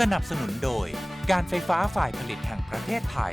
สนับสนุนโดยการไฟฟ้าฝ่ายผลิตแห่งประเทศไทย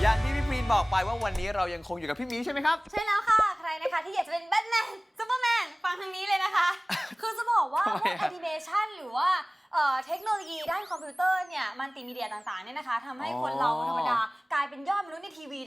อย่างที่พี่พรีนบอกไปว่าวันนี้เรายังคงอยู่กับพี่หมีใช่ไหมครับ ใช่แล้วค่ะ ใครนะคะที่อยากจะเป็นแบทแมนซูเปอร์แมนฟังทางนี้เลยนะคะ คือจะบอกว่าทำพไมวกอะ แอนิเมชันหรือว่าเอ่อเทคโนโลยีด้านคอมพิวเตอร์เนี่ย มันติมีเดียต่างๆเนี่ยนะคะทำให้คนเราธรรมดากลายเป็น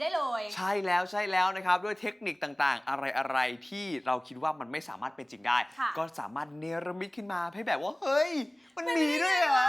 ได้เลย ใช่แล้วใช่แล้วนะครับ ด้วยเทคนิคต่างๆ อะไรๆที่เราคิดว่ามันไม่สามารถเป็นจริงได้ ค่ะ ก็สามารถเนรมิตขึ้นมาให้แบบว่า เฮ้ย มันมีด้วยเหรอ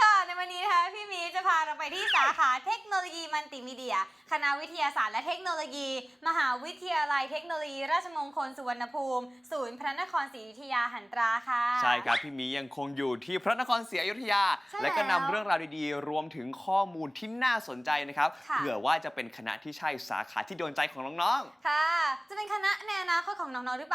ค่ะ ในวันนี้นะคะพี่มีจะพาเราไปที่สาขาเทคโนโลยีมัลติมีเดีย คณะวิทยาศาสตร์และเทคโนโลยี มหาวิทยาลัยเทคโนโลยี ราชมงคลสุวรรณภูมิ ศูนย์พระนครศรีอยุธยาหันตราค่ะ ใช่ครับ พี่หมียังคงอยู่ที่พระนครศรีอยุธยา ใช่และก็นำแล้วเรื่องราวดีๆ รวมถึงข้อมูลที่น่าสนใจนะครับค่ะ เผื่อว่าจะเป็นคณะที่ใช่สาขาที่โดนใจของน้องค่ะ จะเป็นคณะในอนาคตของน้องๆหรือเป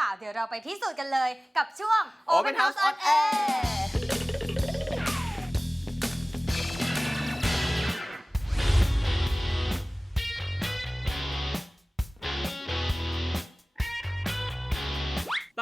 ล่า เดี๋ยวเราไปพิสูจน์กันเลย กับช่วง Open House on Air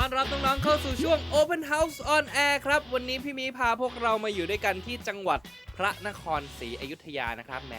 ต้อนรับน้องๆเข้าสู่ช่วง Open House on Air ครับ วันนี้พี่มีพาพวกเรามาอยู่ด้วยกันที่จังหวัดพระนครศรีอยุธยานะครับแหม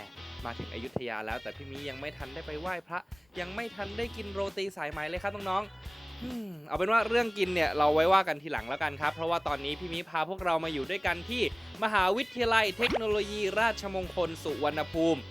มาถึงอยุธยาแล้วแต่พี่มียังไม่ทันได้ไปไหว้พระ ยังไม่ทันได้กินโรตีสายไหมเลยครับน้องๆอืมเอาเป็นว่าเรื่องกินเนี่ยเราไว้ว่ากันทีหลังแล้วกันครับ เพราะว่าตอนนี้พี่มีพาพวกเรามาอยู่ด้วยกันที่ มหาวิทยาลัยเทคโนโลยีราชมงคลสุวรรณภูมิ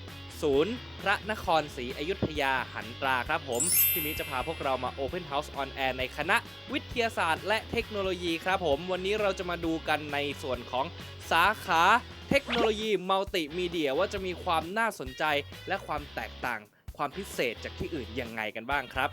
ศูนย์พระนครศรีอยุธยาหันตราครับผมพี่มิจะพาพวกเรามา Open House on Air ในคณะวิทยาศาสตร์และเทคโนโลยีครับผม วันนี้เราจะมาดูกันในส่วนของสาขาเทคโนโลยีมัลติมีเดียว่าจะมีความน่าสนใจและความแตกต่าง ความพิเศษจากที่อื่นยังไงกันบ้างครับ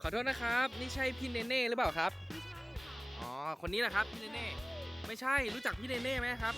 ขอโทษนะครับ นี่ใช่พี่เนเน่หรือเปล่าครับอ๋อคนนี้แหละครับพี่เนเน่ไม่ใช่รู้จักพี่เนเน่ไหมครับ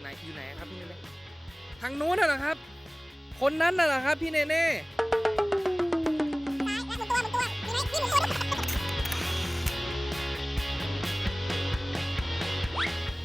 ไหนอยู่ไหนครับพี่เนเน่ ทางนู้นน่ะเหรอครับ คนนั้นน่ะเหรอครับ พี่เนเน่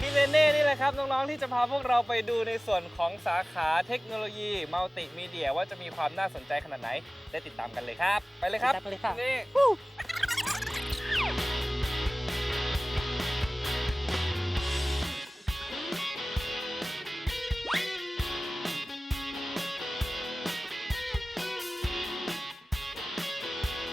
พี่เนเน่นี่แหละครับน้องๆที่จะพาพวกเราไปดูในส่วนของสาขาเทคโนโลยีมัลติมีเดียว่าจะมีความน่าสนใจขนาดไหน ได้ติดตามกันเลยครับ ไปเลยครับติดตามกันเลยค่ะ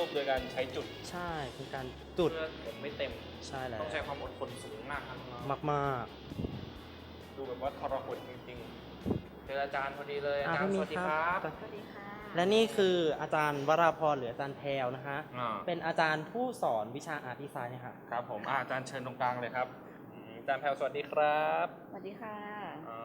วาดรูปโดยการใช้จุดใช่คือการจุดเพื่อผมไม่เต็ม ใช่แล้วต้องใช้ความอดทนสูงมากครับน้องมากมากๆดูแบบว่าทรหดจริงๆ เจออาจารย์พอดีเลยๆอาจารย์สวัสดีครับสวัสดีค่ะและนี่คืออาจารย์วราพรหรืออาจารย์แพรวนะฮะอ่าเป็นอาจารย์ผู้สอนวิชาอาร์ตดีไซน์เนี่ยค่ะ ครับผมอ่าอาจารย์เชิญตรงกลางเลยครับอืมอาจารย์แพรวสวัสดีครับสวัสดีค่ะ อ๋อ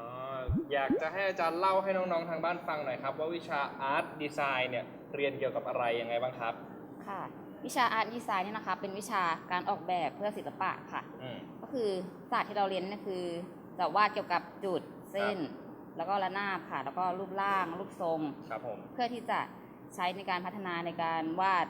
อยากจะให้อาจารย์เล่าให้น้องๆทางบ้านฟังหน่อยครับ ว่าวิชาอาร์ตดีไซน์เนี่ยเรียนเกี่ยวกับอะไรยังไงบ้างครับ ค่ะ วิชาอาร์ตดีไซน์เนี่ยนะคะ เป็นวิชาการออกแบบเพื่อศิลปะค่ะ อืม ก็คือศาสตร์ที่เราเรียนเนี่ยคือจะวาดเกี่ยวกับจุดเส้น แล้วก็ระนาบค่ะ แล้วก็รูปร่าง รูปทรง ครับผม เพื่อที่จะใช้ในการพัฒนาในการวาด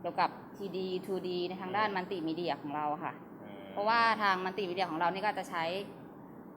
เกี่ยวกับ 3D 2D ในทางด้านมัลติมีเดียของเราค่ะ อืมเพราะว่าทางมัลติมีเดียของเรานี่ก็จะใช้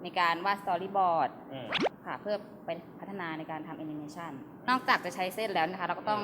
ในการวาดสตอรี่บอร์ด อืม ค่ะเพื่อไปพัฒนาในการทำแอนิเมชันนอกจากจะใช้เส้นแล้วนะคะ เราก็ต้อง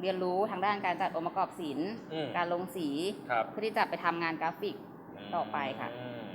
เรียนรู้ทางด้านการจัดองค์ประกอบศิลป์ อืม การลงสีครับเพื่อที่จะไปทำงานกราฟิก ต่อไปค่ะ อืม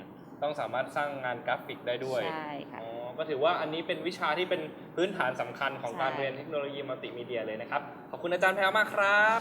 ต้องสามารถสร้างงานกราฟิกได้ด้วยใช่ค่ะ อ๋อก็ถือว่าอันนี้เป็นวิชาที่เป็นพื้นฐานสำคัญของการใช่ เรียนเทคโนโลยีมัลติมีเดียเลยนะครับ ขอบคุณอาจารย์แพรวมากครับ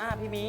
อ่าพี่มี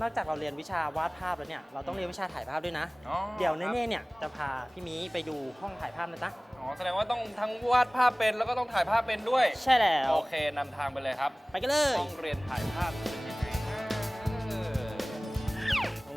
นอกจากเราเรียนวิชาวาดภาพแล้วเนี่ยเราต้องเรียนวิชาถ่ายภาพด้วยนะ อ๋อเดี๋ยวครับเน่ๆเนี่ยจะพาพี่มีไปดูห้องถ่ายภาพนะจ๊ะอ๋อแสดงว่าต้องทั้งวาดภาพเป็นแล้วก็ต้องถ่ายภาพเป็นด้วย ใช่แล้วโอเคนำทางไปเลยครับ ไปกันเลยห้องเรียนถ่ายภาพเป็นยังไงนะเออ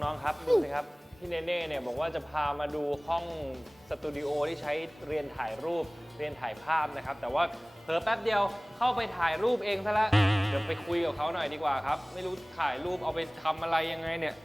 น้องๆครับดูสิครับ พี่เนเน่เนี่ยบอกว่าจะพามาดูห้องสตูดิโอที่ใช้เรียนถ่ายรูปเรียนถ่ายภาพนะครับ แต่ว่าเผ ลอแป๊บเดียวเข้าไปถ่ายรูปเองซะแล้วเดี๋ยวไปคุยกับเขาหน่อยดีกว่าครับ ไม่รู้ถ่ายรูปเอาไปทำอะไรยังไงเนี่ย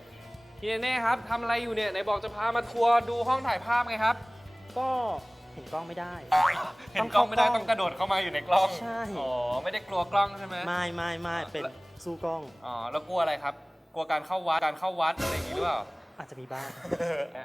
พี่เนเน่ครับทำอะไรอยู่เนี่ยไหนบอกจะพามาทัวร์ดูห้องถ่ายภาพไงครับ ก็เห็นกล้องไม่ได้ เห็นกล้องไม่ได้ต้องกระโดดเข้ามาอยู่ในกล้องใช่ อ๋อไม่ได้กลัวกล้องใช่ไหม ไม่ไม่ไม่เป็นสู้กล้องอ๋อแล้วกลัวอะไรครับ กลัวการเข้าวัดการเข้าวัดอะไรอย่างนี้หรือเปล่า อาจจะมีบ้าง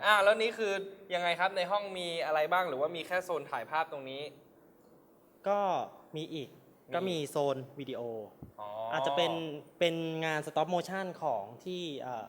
อ่าแล้วนี้คือยังไงครับในห้องมีอะไรบ้างหรือว่ามีแค่โซนถ่ายภาพตรงนี้ ก็มีอีกมีก็มีโซนวิดีโออ๋ออาจจะเป็นเป็นงานสต็อปโมชั่นของที่เอ่อ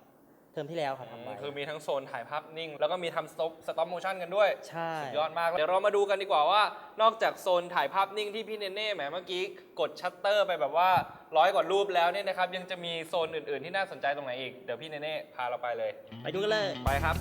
เทอมที่แล้วครับทำไว้คือมีทั้งโซนถ่ายภาพนิ่ง แล้วก็มีทำสต็อปสต็อปโมชั่นกันด้วย ใช่สุดยอดมาก เดี๋ยวเรามาดูกันดีกว่าว่า นอกจากโซนถ่ายภาพนิ่งที่พี่เนเน่แหมเมื่อกี้กดชัตเตอร์ไปแบบว่าร้อยกว่ารูปแล้วเนี่ยนะครับ ยังจะมีโซนอื่น ๆ ที่น่าสนใจตรงไหนอีก เดี๋ยวพี่เนเน่พาเราไปเลย ไปดูกันเลย ไปครับ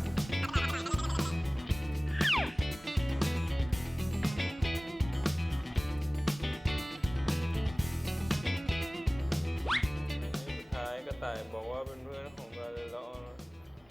ายกระต่ายบอกว่าเป็นเพื่อนของกันเลยแล้ว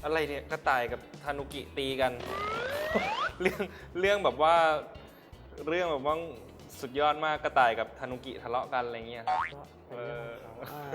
อะไรเนี่ยกระต่ายกับทานุกิตีกัน เรื่องเรื่องแบบว่า เรื่องแบบว่าสุดยอดมากกระต่ายกับทานุกิทะเลาะกันอะไรเงี้ยครับก็เป็นเรื่องของเขาอ่า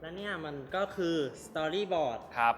และเนี่ยมันก็คือสตอรี่บอร์ดครับ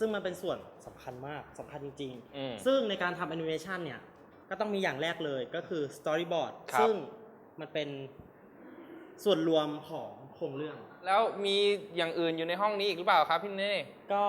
ซึ่งมันเป็นส่วนสำคัญมากสำคัญจริง อืม ๆ ซึ่งในการทำแอนิเมชันเนี่ย ก็ต้องมีอย่างแรกเลยก็คือสตอรี่บอร์ดครับ ซึ่งมันเป็นส่วนรวมของ โครงเรื่อง แล้วมีอย่างอื่นอยู่ในห้องนี้อีกหรือเปล่าครับพี่เน่ก็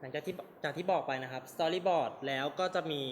หลังจากที่จากที่บอกไปนะครับสตอรี่บอร์ดแล้วก็จะมี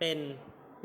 เป็น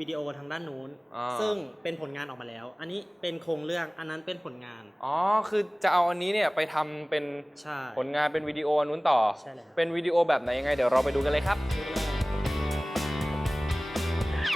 วิดีโอทางด้านนู้น อ่าซึ่งเป็นผลงานออกมาแล้ว อันนี้เป็นโครงเรื่องอันนั้นเป็นผลงานอ๋อคือจะเอาอันนี้เนี่ยไปทำเป็นใช่ผลงานเป็นวิดีโออันนู้นต่อ ใช่แล้ว เป็นวิดีโอแบบไหนยังไงเดี๋ยวเราไปดูกันเลยครับ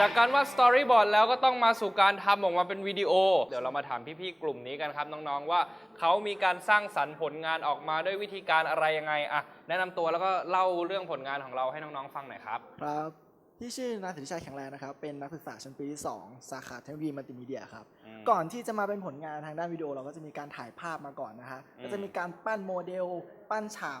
จากการวาดสตอรี่บอร์ดแล้วก็ต้องมาสู่การทำออกมาเป็นวิดีโอ เดี๋ยวเรามาถามพี่ๆกลุ่มนี้กันครับน้องๆว่าเขามีการสร้างสรรค์ผลงานออกมาด้วยวิธีการอะไรยังไงอะแนะนำตัวแล้วก็เล่าเรื่องผลงานของเราให้น้องๆฟังหน่อยครับ ครับที่ชื่อนายสิทธิชัยแข็งแรงนะครับ เป็นนักศึกษาชั้นปีที่ 2 สาขาเทคโนโลยีมัลติมีเดียครับอืมก่อนที่จะมาเป็นผลงานทางด้านวิดีโอเราก็จะมีการถ่ายภาพมาก่อนนะฮะอืม ก็จะมีการปั้นโมเดล ปั้นฉาก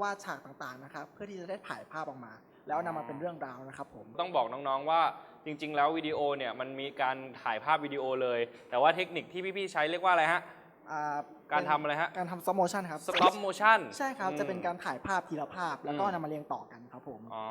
วาดฉากต่างๆนะครับเพื่อที่จะได้ถ่ายภาพออกมา แล้วนำมาเป็นเรื่องราวนะครับผม ต้องบอกน้องๆว่า จริง ๆ แล้ววิดีโอเนี่ยมันมีการถ่ายภาพวิดีโอเลย แต่ว่าเทคนิคที่พี่ๆใช้เรียกว่าอะไรฮะ อ่าการทำอะไรฮะ การทำ stop motion ครับ stop motion ใช่ครับ จะเป็นการอืมถ่ายภาพทีละภาพ แล้วก็อืมนำมาเรียงต่อกันครับผม อ๋อ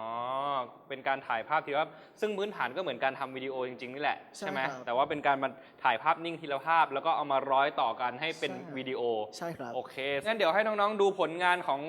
เป็นการถ่ายภาพทีละภาพซึ่งพื้นฐานก็เหมือนการทำวิดีโอจริง ๆ นี่แหละ ใช่ใช่ไหมครับแต่ว่าเป็นการมาถ่ายภาพนิ่งทีละภาพ แล้วก็เอามาร้อยต่อกันให้เป็นใช่ วิดีโอ ใช่ครับ โอเค งั้นเดี๋ยวให้น้อง ๆ ดูผลงานของ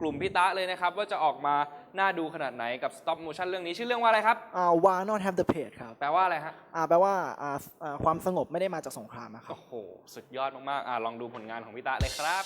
กลุ่มพี่ตะเลยนะครับ ว่าจะออกมา น่าดูขนาดไหนกับ stop motion เรื่องนี้ชื่อเรื่องว่าอะไรครับ อ่า why not have the page ครับแปลว่าอะไรฮะอ่าแปลว่าอ่าอ่าความสงบไม่ได้มาจากสงครามนะครับ โอ้โห สุดยอดมากๆอะลองดูผลงานของพี่ตะเลยครับ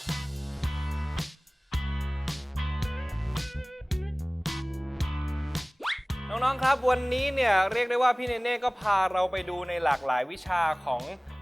น้องๆ ครับ วันนี้เนี่ยเรียกได้ว่าพี่เนเน่ก็พาเราไปดูในหลากหลายวิชาของเอ่อ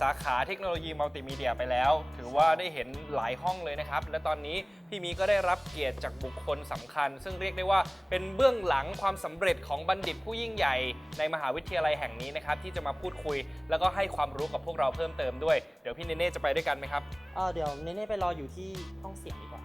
สาขาเทคโนโลยีมัลติมีเดียไปแล้ว ถือว่าได้เห็นหลายห้องเลยนะครับ และตอนนี้พี่มีก็ได้รับเกียรติจากบุคคลสำคัญ ซึ่งเรียกได้ว่าเป็นเบื้องหลังความสำเร็จของบัณฑิตผู้ยิ่งใหญ่ ในมหาวิทยาลัยแห่งนี้นะครับที่จะมาพูดคุย แล้วก็ให้ความรู้กับพวกเราเพิ่มเติมด้วยเดี๋ยวพี่เนเน่จะไปด้วยกันไหมครับเอ่อเดี๋ยวเนเน่ไปรออยู่ที่ห้องเสียงดีกว่า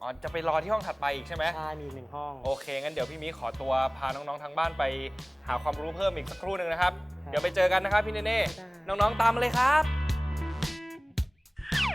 อ๋อจะไปรอที่ห้องถัดไปอีกใช่ไหมใช่มีหนึ่งห้องโอเคงั้นเดี๋ยวพี่มีขอตัวพาน้องๆทางบ้านไป หาความรู้เพิ่มอีกสักครู่หนึ่งนะครับครับ เดี๋ยวไปเจอกันนะครับพี่เนเน่ได้น้องๆตามมาเลยครับ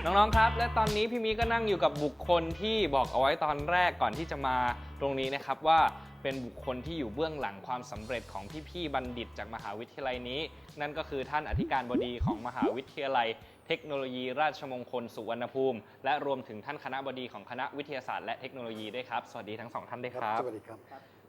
น้องๆครับ และตอนนี้พี่มีก็นั่งอยู่กับบุคคลที่บอกเอาไว้ตอนแรกก่อนที่จะมาตรงนี้นะครับว่าเป็นบุคคลที่อยู่เบื้องหลังความสำเร็จของพี่ๆบัณฑิตจากมหาวิทยาลัยนี้ นั่นก็คือท่านอธิการบดีของมหาวิทยาลัย เทคโนโลยีราชมงคลสุวรรณภูมิ และรวมถึงท่านคณะบดีของคณะวิทยาศาสตร์และเทคโนโลยีด้วยครับ สวัสดีทั้งสองท่านด้วยครับสวัสดีครับ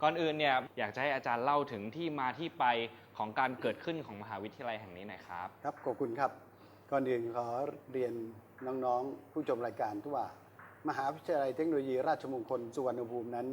ก่อนอื่นเนี่ยอยากจะให้อาจารย์เล่าถึงที่มาที่ไป ของการเกิดขึ้นของมหาวิทยาลัยแห่งนี้หน่อยครับ ครับขอบคุณครับ ก่อนอื่นขอเรียนน้องๆ ผู้ชมรายการที่ว่ามหาวิทยาลัยเทคโนโลยีราชมงคลสุวรรณภูมินั้น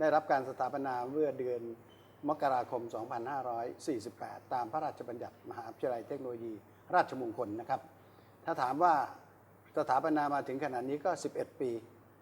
ได้รับการสถาปนาเมื่อเดือนมกราคม 2548 ตามพระราชบัญญัติมหาวิทยาลัยเทคโนโลยีราชมงคลนะครับ ถ้าถามว่าสถาปนามาถึงขนาดนี้ก็ 11 ปี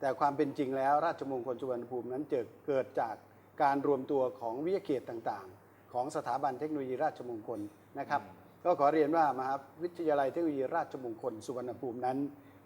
แต่ความเป็นจริงแล้วราชมงคลสุวรรณภูมินั้นเกิดเกิดจากการรวมตัวของวิทยาเขตต่างๆ ของสถาบันเทคโนโลยีราชมงคลนะครับ ก็ขอเรียนว่ามหาวิทยาลัยเทคโนโลยีราชมงคลสุวรรณภูมินั้น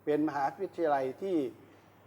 เป็นมหาวิทยาลัยที่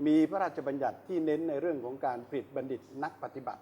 มีพระราชบัญญัติที่เน้นในเรื่องของการผลิตบัณฑิตนักปฏิบัติ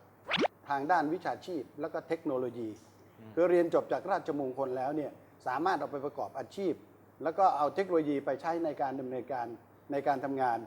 ทางด้านวิชาชีพและก็เทคโนโลยี คือเรียนจบจากราชมงคลแล้วเนี่ยสามารถเอาไปประกอบอาชีพ แล้วก็เอาเทคโนโลยีไปใช้ในการดำเนินการในการทำงาน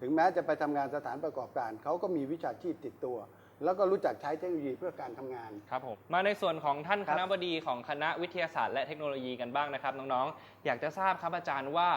ถึงแม้จะไปทำงานสถานประกอบการเขาก็มีวิชาชีพติดตัว แล้วก็รู้จักใช้เทคโนโลยีเพื่อการทำงาน ครับผมมาในส่วนของท่านคครับณะบดีของคณะวิทยาศาสตร์และเทคโนโลยีกันบ้างนะครับน้องๆ อยากจะทราบครับอาจารย์ว่า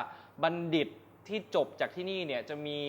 บัณฑิตที่จบจากที่นี่เนี่ยจะมี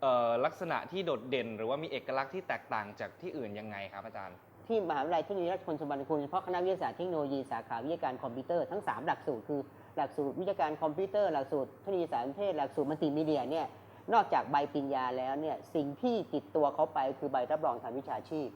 เอ่อลักษณะที่โดดเด่น หรือว่ามีเอกลักษณ์ที่แตกต่างจากที่อื่นยังไงครับอาจารย์ ที่มหาวิทยาลัยเทคโนโลยีราชมงคลสุวรรณภูมิเฉพาะคณะวิทยาศาสตร์เทคโนโลยีสาขาวิทยาการคอมพิวเตอร์ทั้ง 3 หลักสูตรคือ หลักสูตรวิทยาการคอมพิวเตอร์หลักสูตรเทคโนโลยีสารสนเทศหลักสูตรมัลติมีเดียเนี่ย นอกจากใบปริญญาแล้วเนี่ยสิ่งที่ติดตัวเขาไปคือใบรับรองทางวิชาชีพ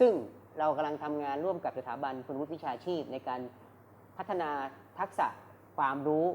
ซึ่งเรากำลังทำงานร่วมกับสถาบันคุณวุฒิวิชาชีพ ในการพัฒนาทักษะความรู้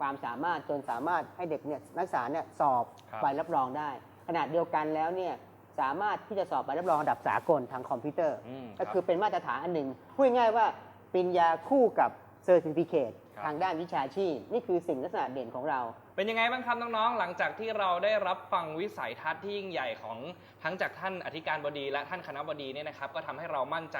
ความสามารถจนสามารถให้เด็กเนี่ยนักศึกษาเนี่ยสอบครับใบรับรองได้ขนาดเดียวกันแล้วเนี่ยสามารถที่จะสอบใบรับรองระดับสากลทางคอมพิวเตอร์อืมก็คือเป็นมาตรฐานอันหนึ่งพูดง่ายๆว่าปริญญาคู่กับเซอร์ติฟิเคตครับ ทางด้านวิชาชีพ นี่คือสิ่งลักษณะเด่นของเรา เป็นยังไงบ้างครับน้องๆ หลังจากที่เราได้รับฟังวิสัยทัศน์ที่ยิ่งใหญ่ของทั้งจากท่านอธิการบดี และท่านคณะบดีเนี่ยนะครับ ก็ทำให้เรามั่นใจ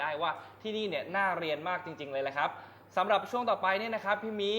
ได้ว่าที่นี่เนี่ยน่าเรียนมากจริง ๆ เลยแหละครับสำหรับช่วงต่อไปเนี่ยนะครับพี่มี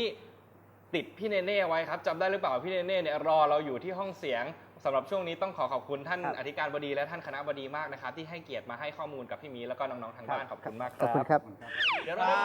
ติดพี่เนเน่ไว้ครับจำได้หรือเปล่าพี่เนเน่เนี่ยรอเราอยู่ที่ห้องเสียงสำหรับช่วงนี้ต้องขอขอบคุณท่านครับอธิการบดีและท่านคณะบดีมากนะครับ ที่ให้เกียรติมาให้ข้อมูลกับพี่มีแล้วก็น้องๆทางบ้านขอบคุณมากคขอบรับคุณครับ เดี๋ยวคเรารไปั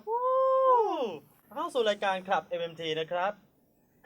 บ เข้าสู่รายการคลับ MMT นะครับ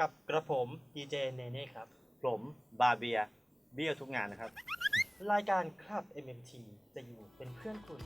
กับกระผมดีเจเนเน่ครับ ผมบาเบียเบี้ยวทุกงานนะครับ รายการคลับ MMT จะอยู่เป็นเพื่อนคุณ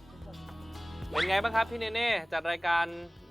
เป็นไงบ้างครับพี่เนเน่จัดรายการ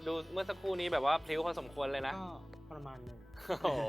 ดูเมื่อสักครู่นี้แบบว่าพลิ้วพอสมควรเลยนะ ก็ประมาณหนึ่งโอ้โห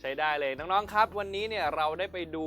ใช้ได้เลยน้องๆครับ วันนี้เนี่ยเราได้ไปดู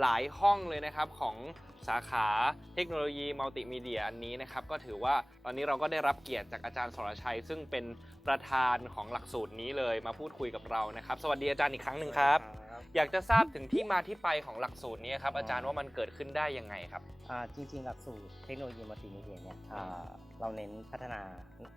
หลายห้องเลยนะครับของ สาขาเทคโนโลยีมัลติมีเดียอันนี้นะครับก็ถือว่าตอนนี้เราก็ได้รับเกียรติจากอาจารย์สรชัย ซึ่งเป็นประธานของหลักสูตรนี้เลยมาพูดคุยกับเรานะครับ สวัสดีอาจารย์อีกครั้งหนึ่งครับ อยากจะทราบถึงที่มาที่ไปของหลักสูตรนี้ครับอาจารย์ว่ามันเกิดขึ้นได้ยังไงครับ อ่าจริงๆ หลักสูตรเทคโนโลยีมัลติมีเดียเนี่ยอ่าเราเน้นพัฒนา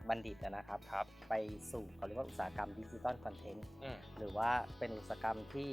บัณฑิตนะครับครับ ไปสู่เขาเรียกว่าอุตสาหกรรมดิจิตอลคอนเทนต์อืม หรือว่าเป็นอุตสาหกรรมที่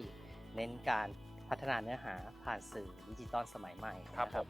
เน้นการ พัฒนาเนื้อหาผ่านสื่อดิจิตอลสมัยใหม่ครับนะผม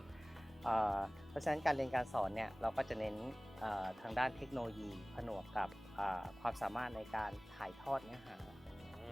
อ่าเพราะฉะนั้นการเรียนการสอนเนี่ยเราก็จะเน้นอ่าทางด้านเทคโนโลยีผนวกกับอ่าความสามารถในการถ่ายทอดเนื้อหา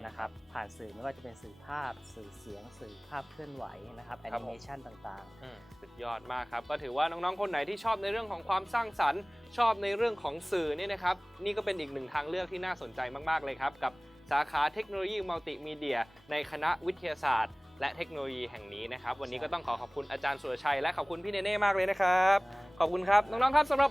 นะครับผ่านสื่อไม่ว่าจะเป็นสื่อภาพ สื่อเสียง สื่อภาพเคลื่อนไหวนะครับแอครับนิผมเมชันต่างอืมสุดยอดมากครับ ก็ถือว่าน้องๆคนไหนที่ชอบในเรื่องของความสร้างสรรค์ ชอบในเรื่องของสื่อเนี่ยนะครับนี่ก็เป็นอีกหนึ่งทางเลือกที่น่าสนใจมากๆเลยครับ กับสาขาเทคโนโลยีมัลติมีเดีย ในคณะวิทยาศาสตร์ และเทคโนโลยีแห่งนี้นะครับ วันนี้ก็ต้องขอขอบคุณอาจารย์สุรชัย และขอบคุณพี่เนเน่มากเลยนะครับ ขอบคุณครับ น้องๆครับสำหรับ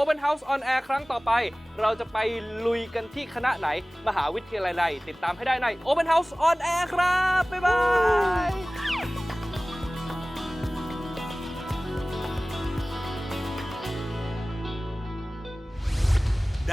Open House on Air ครั้งต่อไป เราจะไปลุยกันที่คณะไหนมหาวิทยาลัยใดติดตามให้ได้ใน Open House on Air ครับบ๊ายบาย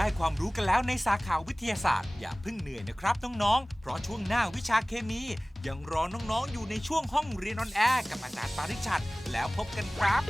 ได้ความรู้กันแล้วในสาขาวิทยาศาสตร์ อย่าเพิ่งเหนื่อยนะครับน้องๆ เพราะช่วงหน้าวิชาเคมี ยังรอน้องๆ อยู่ในช่วงห้องเรียนออนแอร์กับอาจารย์ปาริชัดแล้วพบกันครับ